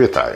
Вітаю!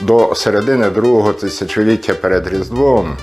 До середини другого тисячоліття перед Різдвом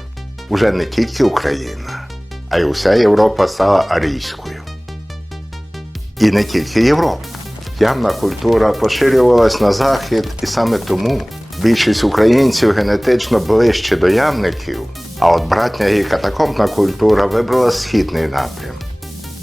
уже не тільки Україна, а й уся Європа стала арійською. І не тільки Європа. Явна культура поширювалась на захід, і саме тому більшість українців генетично ближче до явників, а от братня і катакомбна культура вибрала східний напрям.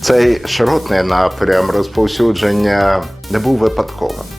Цей широтний напрям розповсюдження не був випадковим.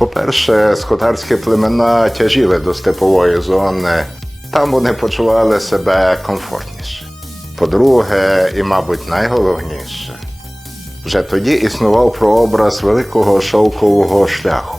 По-перше, скотарські племена тяжіли до степової зони, там вони почували себе комфортніше. По-друге, і, мабуть, найголовніше, вже тоді існував прообраз великого шовкового шляху.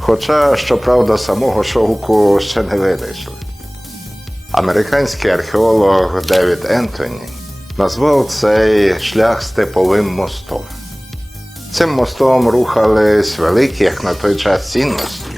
Хоча, щоправда, самого шовку ще не винайшли. Американський археолог Девід Ентоні назвав цей шлях степовим мостом. Цим мостом рухались великі, як на той час, цінності: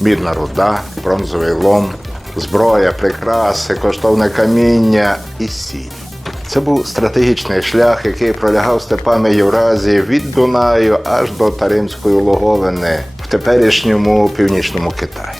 мідна руда, бронзовий лом, зброя, прикраси, коштовне каміння і сіль. Це був стратегічний шлях, який пролягав степами Євразії від Дунаю аж до Таримської логовини в теперішньому північному Китаї.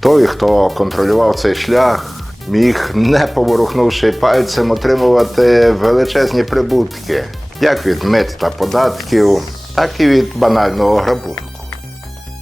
Той, хто контролював цей шлях, міг, не поворухнувши пальцем, отримувати величезні прибутки, як від мит та податків, так і від банального грабунку.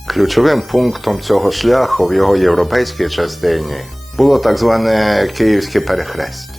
Ключовим пунктом цього шляху в його європейській частині було так зване Київське перехрестя.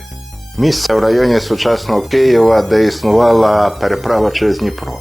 Місце в районі сучасного Києва, де існувала переправа через Дніпро.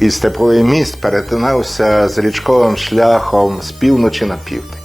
І степовий міст перетинався з річковим шляхом з півночі на південь.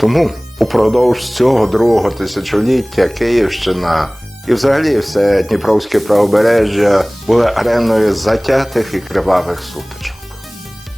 Тому упродовж цього другого тисячоліття Київщина і взагалі все Дніпровське правобережжя були ареною затятих і кривавих сутичок.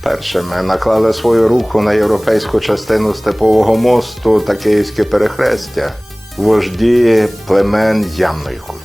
Першими наклали свою руку на європейську частину степового мосту та київське перехрестя вожді племен ямної культури.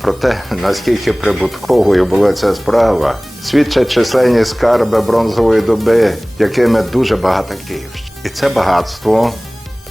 Про те, наскільки прибутковою була ця справа, свідчать численні скарби бронзової доби, якими дуже багата Київщина. І це багатство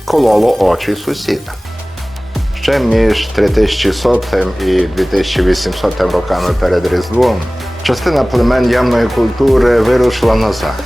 кололо очі сусіда. Ще між 3100 і 2800 роками перед Різдвом частина племен ямної культури вирушила на захід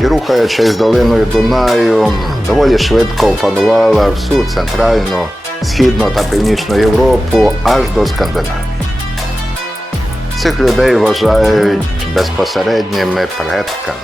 і, рухаючись долиною Дунаю, доволі швидко опанувала всю центральну, східну та північну Європу аж до Скандинавії. Цих людей вважають безпосередніми предками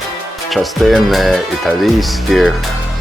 частини італійських,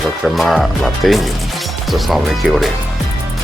зокрема латинів, засновників Риму,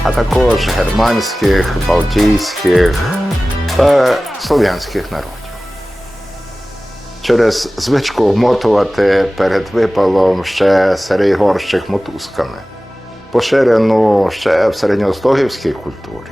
а також германських, балтійських та слов'янських народів. Через звичку вмотувати перед випалом ще сирий горщик мотузками, поширену ще в середньостогівській культурі.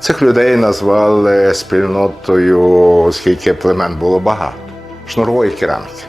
Цих людей назвали спільнотою, оскільки племен було багато шнурової кераміки.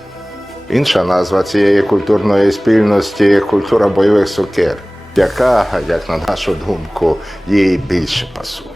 Інша назва цієї культурної спільності культура бойових сокир, яка, як на нашу думку, їй більше пасує.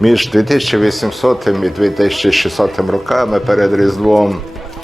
Між 2800 і 2600 роками перед Різдвом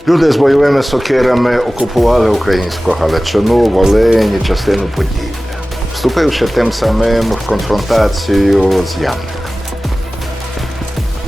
люди з бойовими сокирами окупували українську Галичину, Волинь і частину Поділля, вступивши тим самим в конфронтацію з ямниками.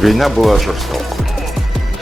Війна була жорстокою.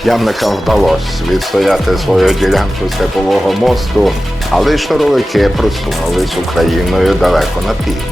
Ямникам вдалося відстояти свою ділянку степового мосту, але й шнуровики просунулись Україною далеко на південь,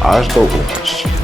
аж до Уманщини.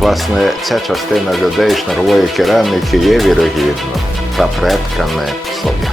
Власне, ця частина людей шнурової кераміки є вірогідно прапредками слов'ян.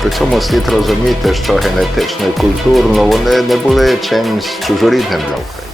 При цьому слід розуміти, що генетично і культурно вони не були чимось чужорідним для України.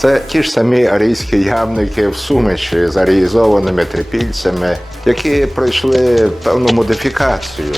Це ті ж самі арійські явники в суміші з аріїзованими трипільцями, які пройшли певну модифікацію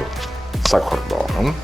за кордоном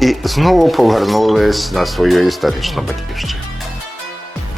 і знову повернулись на свою історичну батьківщину.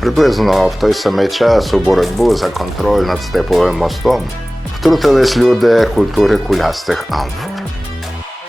Приблизно в той самий час у боротьбу за контроль над степовим мостом втрутились люди культури кулястих амфор.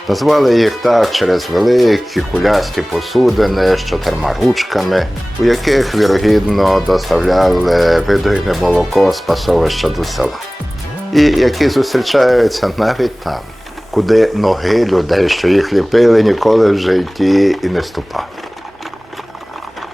Назвали їх так через великі кулясті посудини з чотирма ручками, у яких вірогідно доставляли видойне молоко з пасовища до села, і які зустрічаються навіть там, куди ноги людей, що їх ліпили, ніколи в житті і не ступали.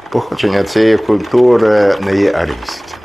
Походження цієї культури не є арійським.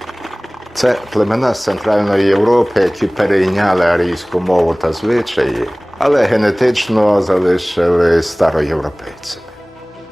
Це племена з Центральної Європи, які перейняли арійську мову та звичаї але генетично залишились староєвропейцями.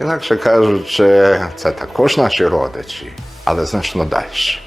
Інакше кажучи, це також наші родичі, але значно далі.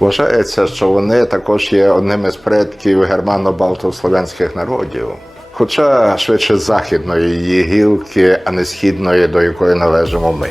Вважається, що вони також є одним із предків германо-балтослов'янських народів, хоча швидше західної її гілки, а не східної, до якої належимо ми,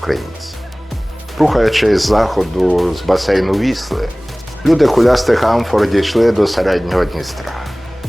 українці. Рухаючись з заходу з басейну Вісли, люди кулястих амфор дійшли до середнього Дністра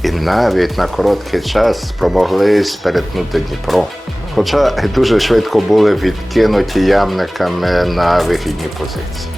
і навіть на короткий час спромоглись перетнути Дніпро. Хоча дуже швидко були відкинуті ямниками на вихідні позиції.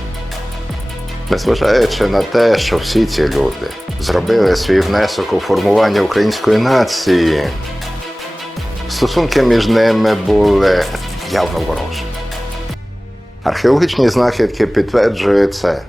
Незважаючи на те, що всі ці люди зробили свій внесок у формування української нації, стосунки між ними були явно ворожі. Археологічні знахідки підтверджують це.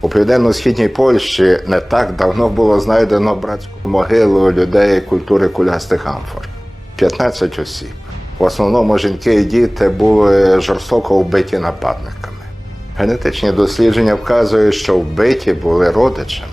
У південно-східній Польщі не так давно було знайдено братську могилу людей культури кулястих амфор 15 осіб. В основному жінки і діти були жорстоко вбиті нападниками. Генетичні дослідження вказують, що вбиті були родичами,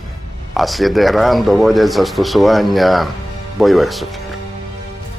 а сліди ран доводять застосування бойових сокир.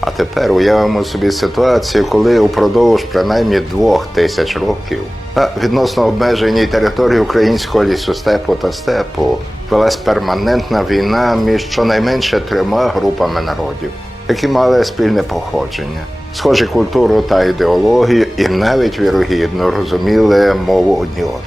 А тепер уявимо собі ситуацію, коли упродовж принаймні двох тисяч років на відносно обмеженій території українського лісостепу та степу велась перманентна війна між щонайменше трьома групами народів, які мали спільне походження, схожі культуру та ідеологію, і навіть вірогідно розуміли мову одні одних.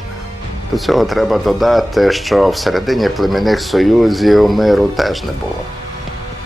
До цього треба додати, що всередині племінних союзів миру теж не було.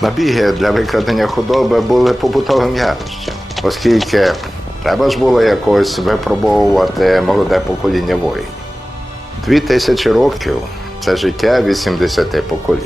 Набіги для викрадення худоби були побутовим явищем, оскільки треба ж було якось випробовувати молоде покоління воїнів. Дві тисячі років це життя 80 поколінь.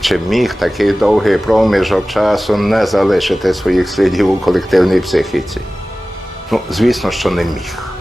Чи міг такий довгий проміжок часу не залишити своїх слідів у колективній психіці? Ну, звісно, що не міг.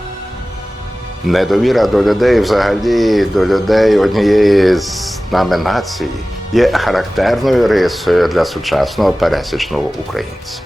Недовіра до людей взагалі, до людей однієї з нами нації є характерною рисою для сучасного пересічного українця.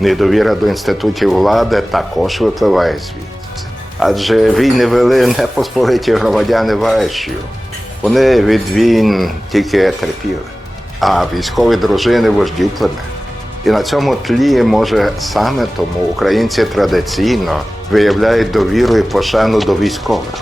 Недовіра до інститутів влади також випливає звідси. Адже війни вели не посполиті громадяни Вайшю. Вони від війн тільки терпіли, а військові дружини вождів племен. І на цьому тлі, може, саме тому українці традиційно виявляють довіру і пошану до військових.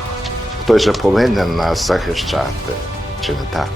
Хтось же повинен нас захищати, чи не так?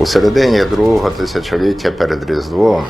У середині другого тисячоліття перед Різдвом,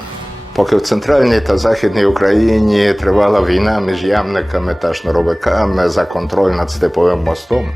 поки в центральній та західній Україні тривала війна між ямниками та шнуровиками за контроль над степовим мостом,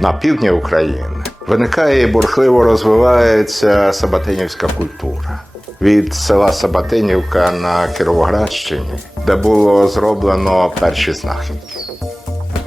на півдні України виникає і бурхливо розвивається Сабатинівська культура. Від села Сабатинівка на Кіровоградщині, де було зроблено перші знахідки.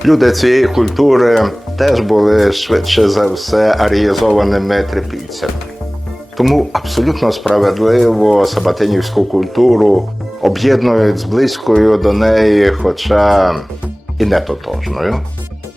Люди цієї культури теж були швидше за все арієзованими трипільцями. Тому абсолютно справедливо сабатинівську культуру об'єднують з близькою до неї, хоча і не тотожною,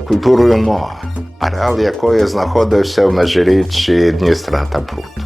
культурою Моа, ареал якої знаходився в межиріччі Дністра та Пруту.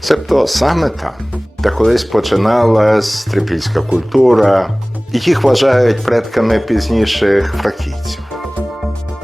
Себто саме там, де колись починалась трипільська культура, їх вважають предками пізніших фракійців.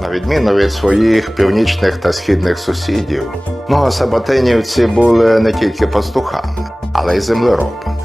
На відміну від своїх північних та східних сусідів, многосабатинівці були не тільки пастухами, але й землеробами,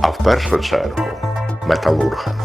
а в першу чергу металургами.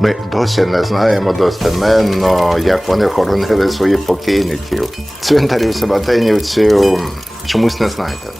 Ми досі не знаємо достеменно, як вони хоронили своїх покійників. Цвинтарів сабатинівців чомусь не знайдено.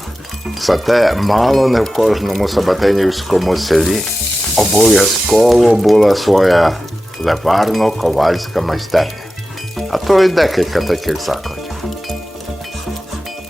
Зате мало не в кожному сабатинівському селі обов'язково була своя леварно-ковальська майстерня, а то й декілька таких закладів.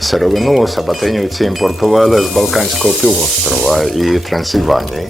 Сировину сабатинівці імпортували з Балканського півострова і Трансильванії,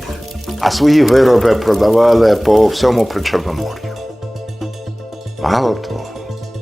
а свої вироби продавали по всьому Причорномор'ю. Мало того,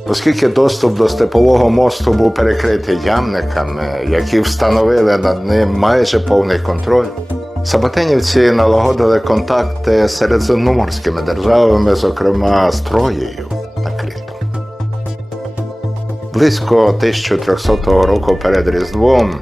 оскільки доступ до степового мосту був перекритий ямниками, які встановили над ним майже повний контроль, сабатинівці налагодили контакти з середземноморськими державами, зокрема з Троєю. Близько 1300 року перед Різдвом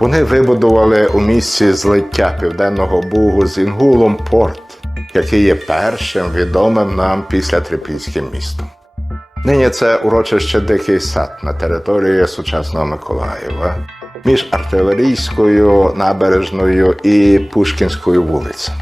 вони вибудували у місці злиття Південного Бугу з Інгулом порт, який є першим відомим нам після Трипільським містом. Нині це урочище Дикий сад на території сучасного Миколаєва, між артилерійською набережною і Пушкінською вулицями.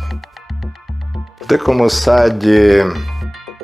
В дикому саді,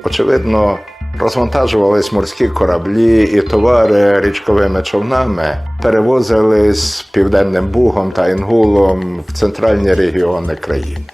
очевидно, розвантажувались морські кораблі і товари річковими човнами перевозились Південним Бугом та Інгулом в центральні регіони країни.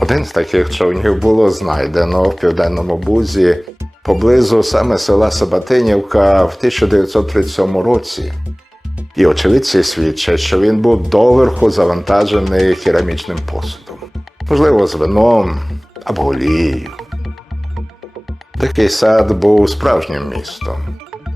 Один з таких човнів було знайдено в південному бузі поблизу саме села Сабатинівка в 1937 році. І очевидці свідчать, що він був доверху завантажений керамічним посудом, можливо, з вином або олією. Такий сад був справжнім містом,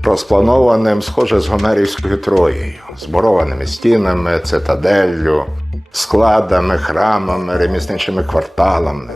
розпланованим, схоже, з Гомерівською троєю, зборованими стінами, цитаделлю, складами, храмами, ремісничими кварталами.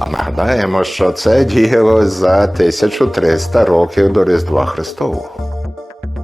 А нагадаємо, що це діялось за 1300 років до Різдва Христового.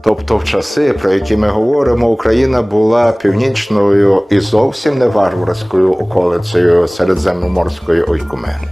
Тобто, в часи, про які ми говоримо, Україна була північною і зовсім не варварською околицею середземноморської ойкумени.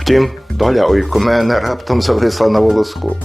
Втім, доля ойкумени раптом зависла на волоску.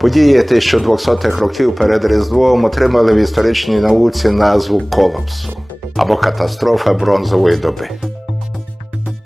Події 1200-х років перед Різдвом отримали в історичній науці назву колапсу або катастрофа бронзової доби.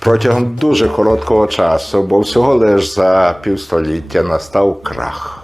Протягом дуже короткого часу, бо всього лиш за півстоліття настав крах.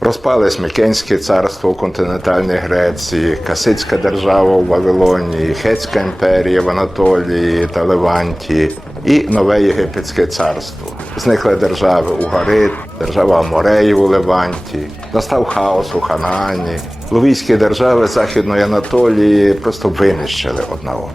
Розпались Микенське царство у континентальній Греції, Касицька держава у Вавилоні, Хетська імперія в Анатолії та Леванті і Нове Єгипетське царство. Зникли держави Угарит, держава Амореїв у Леванті, настав хаос у Ханаані. Лувійські держави Західної Анатолії просто винищили одна одну.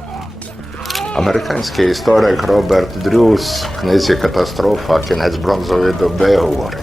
Американський історик Роберт Дрюс в книзі Катастрофа Кінець бронзової доби говорить.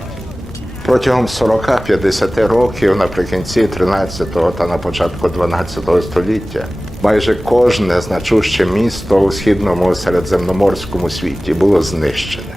Протягом 40-50 років наприкінці 13 та на початку 12 століття майже кожне значуще місто у східному середземноморському світі було знищене.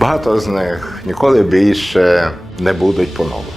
Багато з них ніколи більше не будуть поновлені.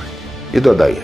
І додає,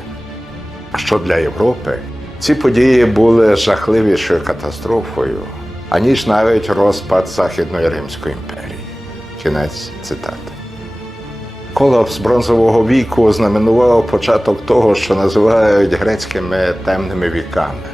що для Європи ці події були жахливішою катастрофою, аніж навіть розпад Західної Римської імперії. Кінець цитати. Колапс бронзового віку знаменував початок того, що називають грецькими темними віками,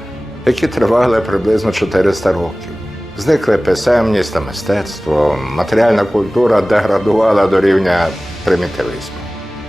які тривали приблизно 400 років. Зникли писемність та мистецтво, матеріальна культура деградувала до рівня примітивізму.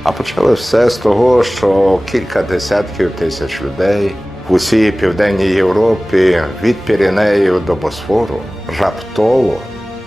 А почали все з того, що кілька десятків тисяч людей в усій південній Європі від Піренеїв до Босфору раптово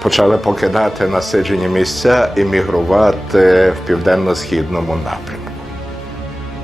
почали покидати насиджені місця і мігрувати в південно-східному напрямку.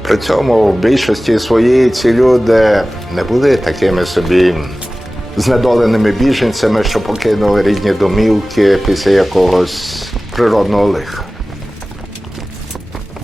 При цьому в більшості своїй ці люди не були такими собі знедоленими біженцями, що покинули рідні домівки після якогось природного лиха.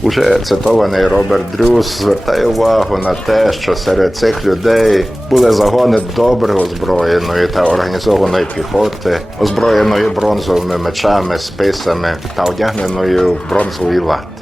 Уже цитований Роберт Дрюс звертає увагу на те, що серед цих людей були загони добре озброєної та організованої піхоти, озброєної бронзовими мечами, списами та одягненої в бронзові лати.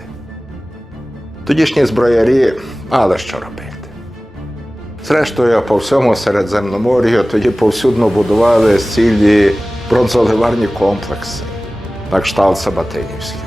Тодішні зброярі мали що робити. Зрештою, по всьому Середземномор'ю тоді повсюдно будували цілі бронзоливарні комплекси, на кшталт Сабатинівських.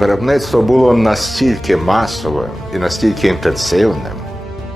Виробництво було настільки масовим і настільки інтенсивним,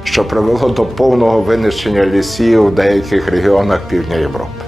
що привело до повного винищення лісів в деяких регіонах півдня Європи.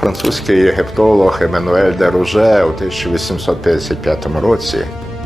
Французький єгиптолог Еммануель де Руже у 1855 році,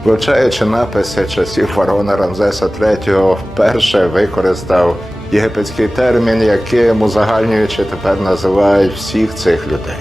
вивчаючи написи часів фараона Рамзеса III, вперше використав єгипетський термін, яким узагальнюючи тепер називають всіх цих людей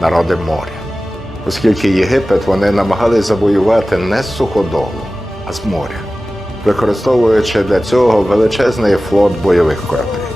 народи моря оскільки Єгипет вони намагались завоювати не з суходолу, а з моря, використовуючи для цього величезний флот бойових кораблів.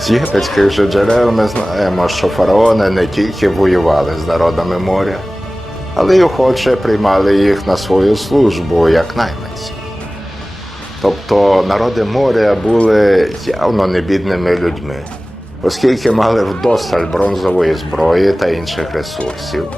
З єгипетських же джерел ми знаємо, що фараони не тільки воювали з народами моря, але й охоче приймали їх на свою службу як найманці. Тобто народи моря були явно небідними людьми оскільки мали вдосталь бронзової зброї та інших ресурсів,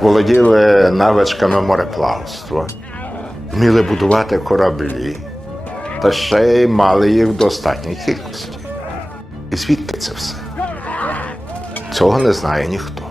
володіли навичками мореплавства, вміли будувати кораблі, та ще й мали їх в достатній кількості. І звідки це все? Цього не знає ніхто.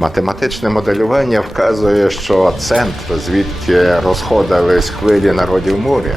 Математичне моделювання вказує, що центр, звідки розходились хвилі народів моря,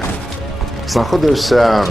знаходився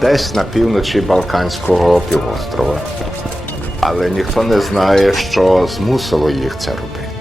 десь на півночі Балканського півострова. Але ніхто не знає, що змусило їх це робити.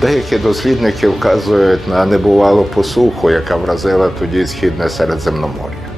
Деякі дослідники вказують на небувалу посуху, яка вразила тоді східне Середземномор'я.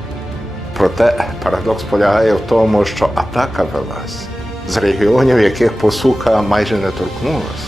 Проте парадокс полягає в тому, що атака велась з регіонів, яких посуха майже не торкнулась.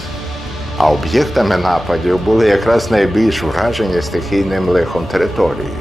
А об'єктами нападів були якраз найбільш вражені стихійним лихом території: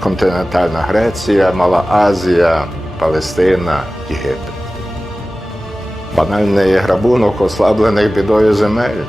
континентальна Греція, Мала Азія, Палестина, Єгипет. Банальний грабунок ослаблених бідою земель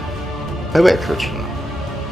не виключено.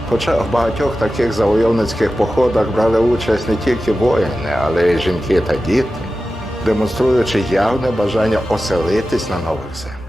Хоча в багатьох таких завойовницьких походах брали участь не тільки воїни, але й жінки та діти, демонструючи явне бажання оселитись на нових землях.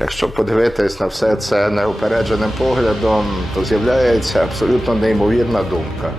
Якщо подивитись на все це неупередженим поглядом, то з'являється абсолютно неймовірна думка,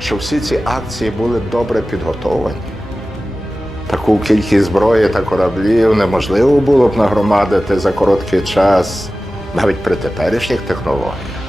що всі ці акції були добре підготовані. Таку кількість зброї та кораблів неможливо було б нагромадити за короткий час, навіть при теперішніх технологіях.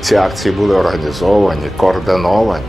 Ці акції були організовані, координовані,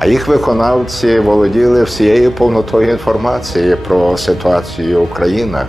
а їх виконавці володіли всією повнотою інформації про ситуацію в країнах,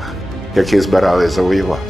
які збирали завоювати.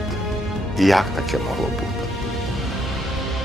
І як таке могло бути?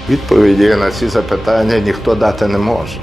Відповіді на ці запитання ніхто дати не може.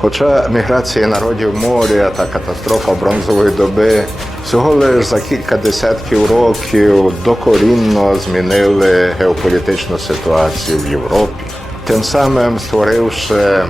Хоча міграція народів моря та катастрофа бронзової доби всього лише за кілька десятків років докорінно змінили геополітичну ситуацію в Європі, тим самим створивши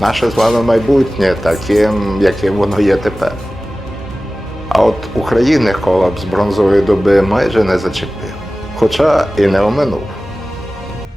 наше з вами майбутнє таким, яким воно є тепер. А от України колапс бронзової доби майже не зачепив, хоча і не оминув.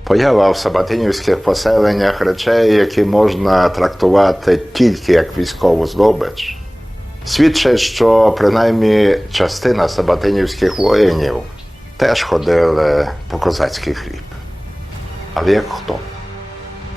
Поява в сабатинівських поселеннях речей, які можна трактувати тільки як військову здобич, свідчить, що принаймні частина сабатинівських воїнів теж ходили по козацький хліб. Але як хто?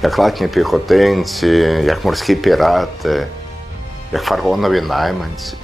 Як латні піхотинці, як морські пірати, як фаргонові найманці.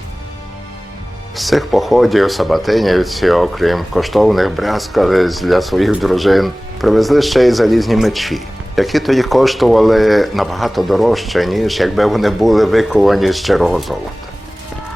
З цих походів сабатинівці, окрім коштовних брязкалиць для своїх дружин, привезли ще й залізні мечі, які тоді коштували набагато дорожче, ніж якби вони були виковані з щирого золота.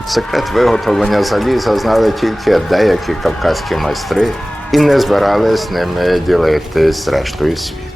Секрет виготовлення заліза знали тільки деякі кавказькі майстри і не збирались ними ділитись з рештою світу.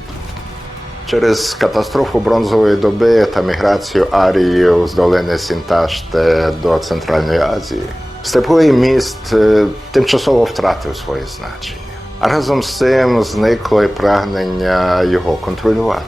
Через катастрофу бронзової доби та міграцію аріїв з долини Сінташте до Центральної Азії степовий міст е, тимчасово втратив своє значення. А разом з цим зникло й прагнення його контролювати.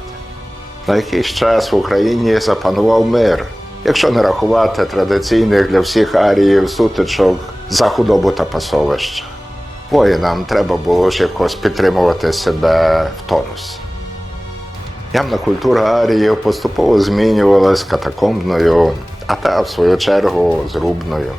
На якийсь час в Україні запанував мир, якщо не рахувати традиційних для всіх аріїв сутичок за худобу та пасовища. Воїнам треба було ж якось підтримувати себе в тонусі. Явна культура аріїв поступово змінювалась катакомбною, а та, в свою чергу, зрубною.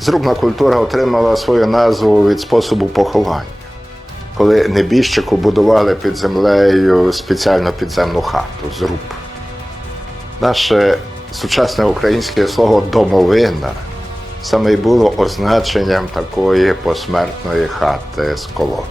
Зрубна культура отримала свою назву від способу поховання, коли небіжчику будували під землею спеціальну підземну хату зруб. Наше сучасне українське слово домовина саме й було означенням такої посмертної хати з колод.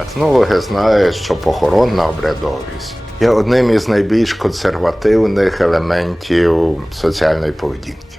Етнологи знають, що похоронна обрядовість є одним із найбільш консервативних елементів соціальної поведінки.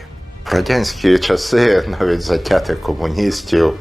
В радянські часи навіть затятих комуністів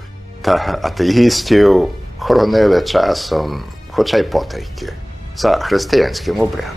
та атеїстів хоронили часом, хоча й потайки, за християнським обрядом.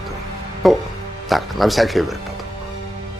Ну, так, на всякий випадок.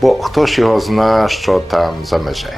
Бо хто ж його зна, що там за межею.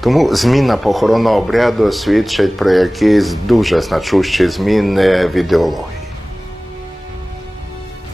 Тому зміна похоронного обряду свідчить про якісь дуже значущі зміни в ідеології.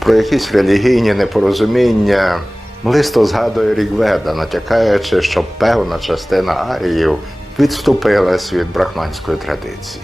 Про якісь релігійні непорозуміння Млисто згадує Рігведа, натякаючи, що певна частина аріїв відступилась від брахманської традиції.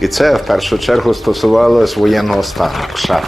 І це в першу чергу стосувалось воєнного стану кшат,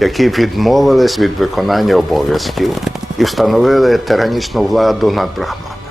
які відмовились від виконання обов'язків і встановили тиранічну владу над брахманами.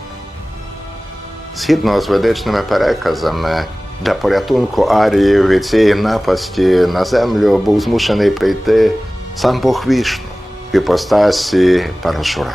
Згідно з ведичними переказами, для порятунку аріїв від цієї напасті на землю був змушений прийти сам Бог Вішну в іпостасі Парашурами.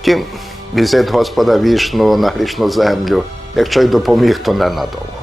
Втім, візит Господа Вішну на грішну землю, якщо й допоміг, то ненадовго.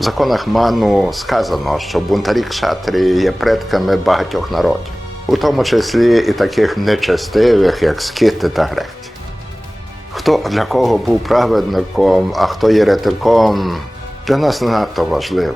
В законах Ману сказано, що бунтарі кшатрії є предками багатьох народів, у тому числі і таких нечестивих, як скіти та грехті. Хто для кого був праведником, а хто єретиком, для нас не надто важливо.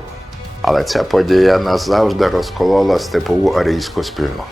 Але ця подія назавжди розколола степову арійську спільноту.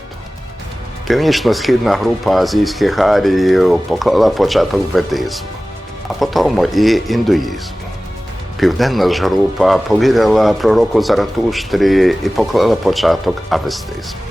Північно-східна група азійських аріїв поклала початок ведизму, а потім і індуїзму. Південна ж група повірила пророку Заратуштрі і поклала початок авестизму.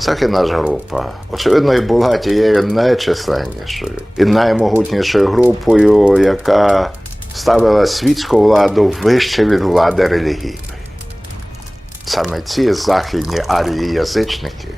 Західна ж група, очевидно, і була тією найчисленнішою і наймогутнішою групою, яка ставила світську владу вище від влади релігійної. Саме ці західні арії язичники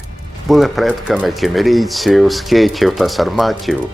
були предками кемерійців, скитів та сарматів,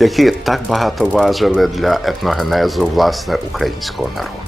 які так багато важили для етногенезу власне українського народу.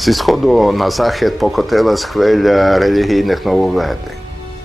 Зі сходу на захід покотилась хвиля релігійних нововведень,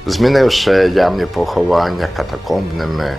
змінивши ямні поховання катакомбними,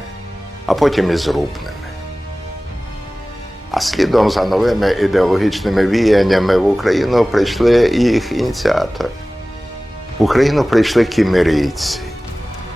а потім і зрубними. А слідом за новими ідеологічними віяннями в Україну прийшли і їх ініціатори. В Україну прийшли кімерійці,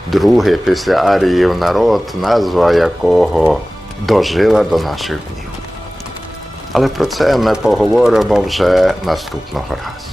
другий після аріїв народ, назва якого дожила до наших днів. Але про це ми поговоримо вже наступного разу.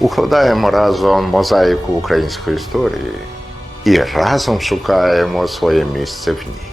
Укладаємо разом мозаїку української історії і разом шукаємо своє місце в ній.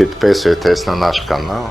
Підписуйтесь на наш канал,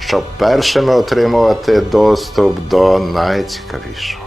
щоб першими отримувати доступ до найцікавішого.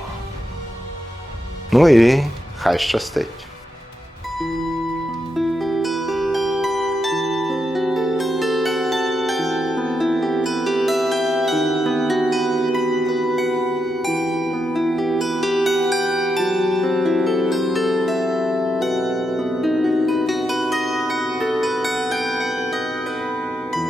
Ну і хай щастить!